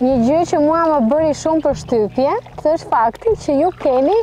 Një gjë që mua më bëri shumë përshtypje, te është fakti që ju keni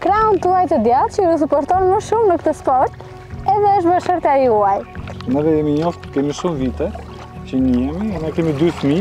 kraun tuaj të djathtë që ju suporton më shumë në këtë sport, edhe është bashkëshortja juaj. Ne të dy jemi njoftë, kemi shumë vite që njihemi, ne kemi dy fmi,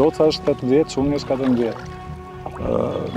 goca është 8 vjeç, çuni është 14 vjeç.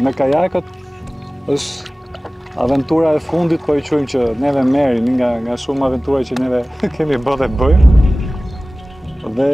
Me kajakët është Aventura e fundit po i quajmë që neve merrim nga nga shumë aventura që neve kemi bërë dhe bëjmë. Dhe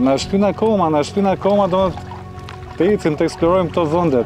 na shtyn akoma, na shtyn akoma do të ecim të eksplorojmë këto vende.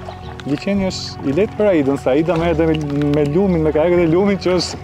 Liqeni është i lehtë për Aidën, se Aida merret dhe me lumin, me kajak në lumin që është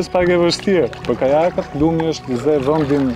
është pak e vështirë. Për kajakët lumi është zë vendin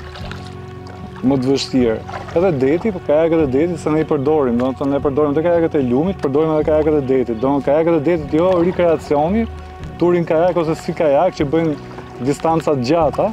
më të vështirë. Edhe deti, po kajakët e detit se ne i përdorim, domethënë ne përdorim edhe kajakët e lumit, përdorim edhe kajakët e detit. Domethënë kajakët e detit jo rekreacioni, turing kajak ose si kajak që bëjnë distanca të gjata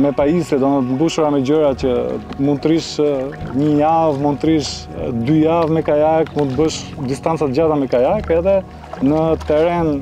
me pajisje, domethënë të mbushura me gjëra që mund të rrish një javë, mund të rrish dy javë me kajak, mund të bësh distanca të gjata me kajak edhe Në terren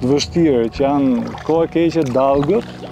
të vështirë që janë koha e keqe, dallgët,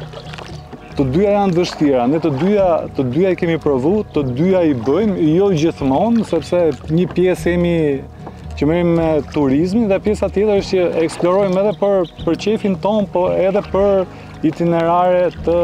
të dyja janë të vështira, ne të dyja, të dyja i kemi provu, të dyja i bëjmë, jo gjithmonë, sepse një pjesë jemi që merremi me turizmin dhe pjesa tjetër është që eksplorojmë edhe për, për qejfin tonë, po edhe për itinerare të,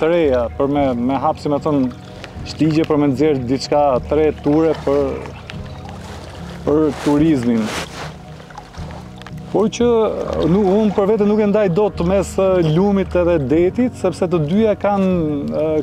të reja, për me, me hapë, si me thënë, Shtigje për me nxjerr diçka të re, ture për për turizmin. Por që unë për vete nuk e ndaj dot mes lumit edhe detit, sepse të dyja kanë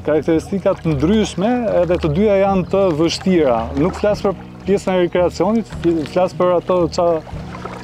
karakteristika të ndryshme edhe të dyja janë të vështira. Nuk flas për pjesën e rekreacionit, flas për ato ça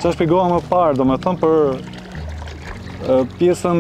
ça shpjegova më parë, domethënë për pjesën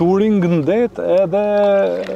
Turing në det edhe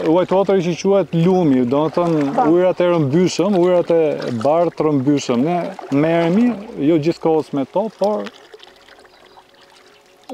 Whitewater që quhet lumi, domethënë po. ujrat e rëmbyshëm, ujrat e bardhë të rëmbyshëm. Ne merremi jo gjithkohës me to, por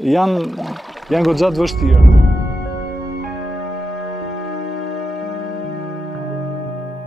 janë janë goxha të vështira.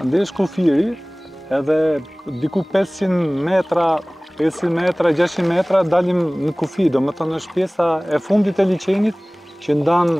Andej është kufiri edhe diku 500 metra 500 metra, 600 metra dalim në kufi, domethënë është pjesa e fundit e liqenit që ndan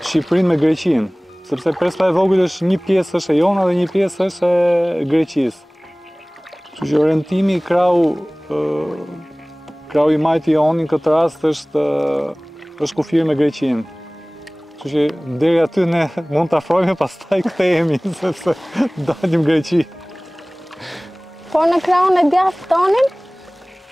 Shqipërinë me Greqinë, sepse Prespa e vogël është një pjesë është e jona dhe një pjesë është e Greqisë. Që që orientimi krau, krau i majtë i joni në këtë rast është, është kufiri me Greqinë. Kështu që deri aty ne mund të afrohemi, pastaj kthehemi, sepse dalim Greqi. Po në krahun e djathtë tonin?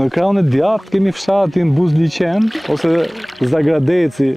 Në krahun e djathtë kemi fshatin Buzëliqen, ose Zagradeci.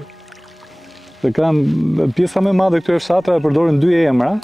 Dhe kanë pjesa më e madhe e këtyre fshatrave përdorin dy emra.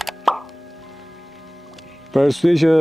Për arsye që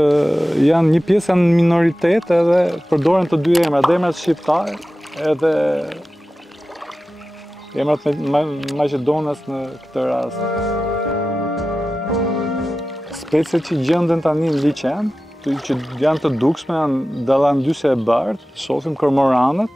janë një pjesë janë minoritet edhe përdoren të dy emrat, dhe emrat shqiptarë edhe emrat maqedonas në këtë rast. Speciet që gjenden tani në liqen, që janë të dukshme, janë dallëndyshe e bardhë, shofim kormoranët,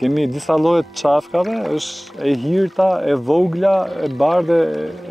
kemi disa llojet e çafkave, është e hirta, e vogla, e bardha,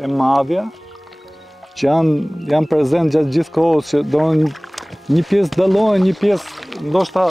e madhja, Që janë, janë prezent gjatë gjithë kohës, që do, një pjesë dallohen, një pjesë ndoshta,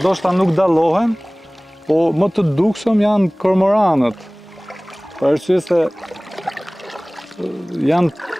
ndoshta nuk dallohen, po më të dukshëm janë kormoranët. Për arsye se janë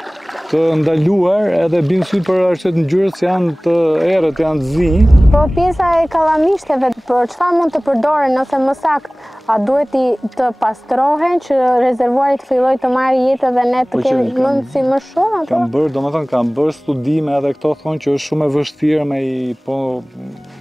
të ndaluar edhe bien në sy për arsye të ngjyrës se janë të errët, janë të zinj. Po pjesa e kallamishteve për çfarë mund të përdoren ose më saktë A duhet që të pastrohen që rezervuari të fillojë të marrë jetë dhe ne të po kemi mundësi më shumë? Apo? Kam bërë, domethënë, kam bërë studime edhe këto thonë që është shumë e vështirë me i, po,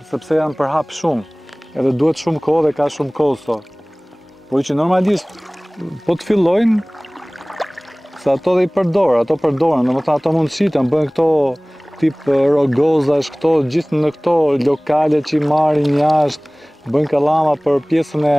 sepse janë përhap shumë, edhe duhet shumë kohë dhe ka shumë kosto. Po që normalisht, po të fillojnë, se ato dhe i përdor, ato përdoren, domethënë, ato mund të shiten, bëhen këto tip rogozash, këto gjithë në këto lokale që i marrin jashtë, Bëjnë kallama për pjesën e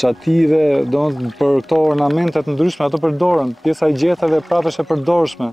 çative, domethënë për këto ornamente të ndryshme, ato përdoren, pjesa e gjetheve prapë është e përdorshme,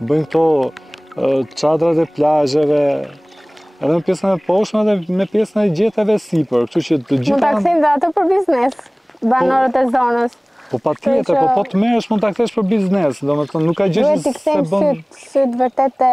bëjnë këto çadrat e plazheve, edhe me pjesën e poshme dhe me pjesën e gjetheve sipër, kështu që të gjitha... Mund të kthehen dhe ato për biznes, banorët e zonës. Po patjetër, po po të merresh mund ta kthesh për biznes, domethënë nuk ka gjë që s'bëhet... Duhet të kthejmë sytë, sytë vërtet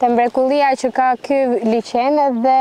te mrekullia që ka ky liqen dhe...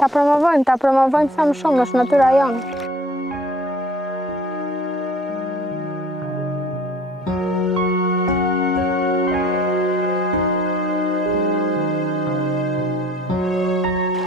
Ta promovojmë, ta promovojmë sa më shumë, është natyra jonë.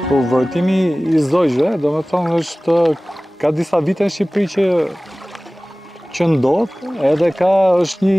Po, vrojtimi i zogjve, domethënë është, ka disa vite në Shqipëri që që ndodh edhe ka është një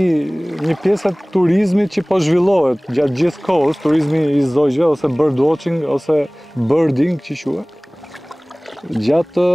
një pjesë e turizmit që po zhvillohet gjatë gjithë kohës, turizmi i zogjve ose bird watching ose birding që quhet. Gjatë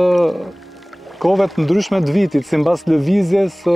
kohëve të ndryshme të vitit, simbas lëvizjes së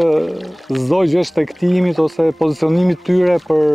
zogjve shtektimit ose pozicionimit të tyre për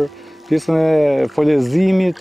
pjesën e folezimit,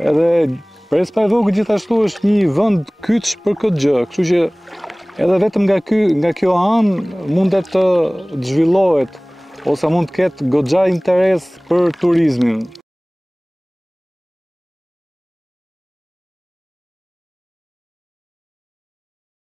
edhe Prespa e Vogël gjithashtu është një vend kyç për këtë gjë, kështu që edhe vetëm nga ky nga kjo anë mundet të zhvillohet ose mund të ketë goxha interes për turizmin.